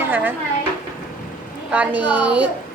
นะคะ ตอนนี้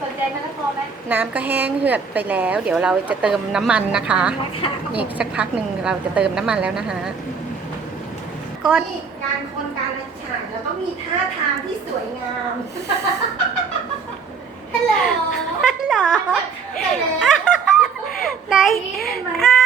สนใจมะละกอไหมน้ำก็แห้งเหือดไปแล้ว เดี๋ยวเราจะเติมน้ำมันนะคะอีกสักพักหนึ่งเราจะเติมน้ำมันแล้วนะคะกดการคนการฉายเราต้องมีท่าทางที่สวยงามฮัลโหลฮัลโหลไปเลยไหนอ่า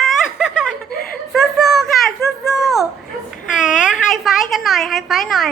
สู้ๆค่ะสู้ๆแหมไฮไฟว์กันหน่อยไฮไฟว์หน่อย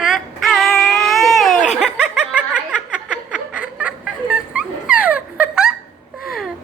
อะเอ้ย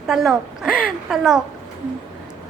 ตลก ตลก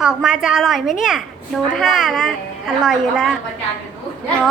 ออกมาจะอร่อยไหมเนี่ย ดูท่าแล้ว อร่อยอยู่แล้วประจานอยู่นู้นอ๋อ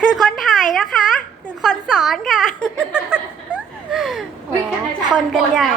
คือคนถ่ายนะคะ คือคนสอนค่ะโอ้คนกันใหญ่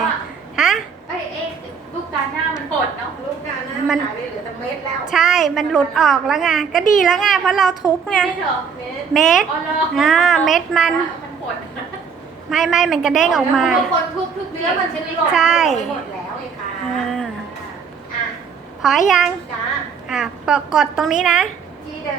มันหายไปเหลือแต่เม็ดแล้วใช่มันหลุดออกแล้วไงก็ดีแล้วไงเพราะเราทุบไง ไม่เหรอเม็ดเม็ดอ๋อเหรออ่าเม็ดมัน มันหดไม่ไม่มันกระเด้งออกมาบงคนทุบทุบเนื้อมันจะไม่หลดใช่หมดแล้วเลยค่ะอ่าอะพอยัง จ้า อะกดตรงนี้นะจีเดิน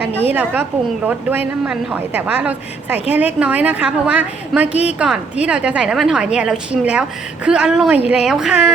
ตอนนี้เราก็ปรุงรสด้วยน้ำมันหอย แต่ว่าเราใส่แค่เล็กน้อยนะคะ เพราะว่าเมื่อกี้ก่อนที่เราจะใส่น้ำมันหอยเนี่ยเราชิมแล้ว คืออร่อยอยู่แล้วค่ะ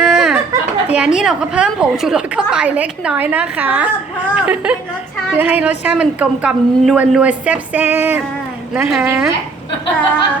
เดี๋ยวนี้เราก็เพิ่มผงชูรสเข้าไปเล็กน้อยนะคะ เพื่อให้รสชาติมันกลมกล่อมนัวนัวแซ่บแซ่บๆนะคะ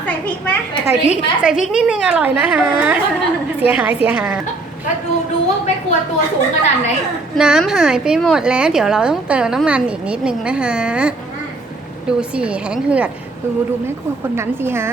ใส่พริกไหมใส่พริกใส่พริกนิดนึงอร่อยนะคะ เสียหายเสียหาย ก็ดูดูว่าแม่ครัวตัวสูงขนาดไหนน้ำหายไปหมดแล้ว เดี๋ยวเราต้องเติมน้ำมันอีกนิดนึงนะคะ ดูสิแห้งเหือด ดูดูแม่ครัวคนนั้นสิฮะ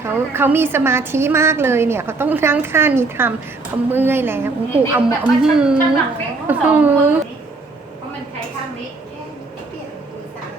เขาเขามีสมาธิมากเลยเนี่ยเขาต้องนั่งท่านี้ทำเขาเมื่อยแล้วโอ้โหเอาเอาหือช่างหลังเป๊กอื้อสองมือเพราะมันใช้ข้างนี้แค่เปลี่ยนมือซ้าย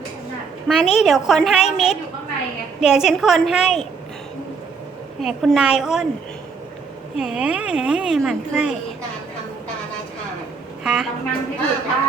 ไม่ถนัดมานี่เดี๋ยวคนให้มิด อยู่ข้างในไง เดี๋ยวฉันคนให้แหมคุณนายอ้น แหมหมันไส้การทำการาชาค่ะต้องนั่งให้ดูท่า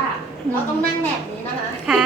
เราต้องนั่งแบบนี้นะคะค่ะ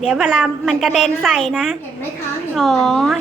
เดี๋ยวเวลามันกระเด็นใส่นะเห็นไหมคะอ๋อ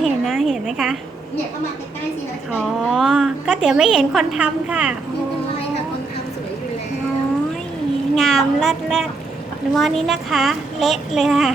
เห็นนะเห็นไหมคะเนี่ยเข้ามาใกล้ๆสิคะอ๋อก็เดี๋ยวไม่เห็นคนทำค่ะไม่เป็นไรค่ะคนทำสวยอยู่แล้วโอ้ยงามเลิศเลิศหม้อนี้นะคะ เละเลยค่ะ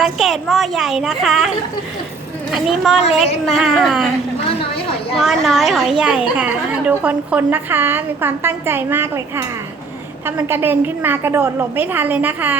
สังเกตหม้อใหญ่นะคะ อันนี้หม้อเล็กนะหม้อน้อยหอยใหญ่หม้อน้อยหอยใหญ่ค่ะ ดูคนๆนะคะ มีความตั้งใจมากเลยค่ะ ถ้ามันกระเด็นขึ้นมากระโดดหลบไม่ทันเลยนะคะ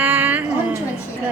อ้นชวนชิม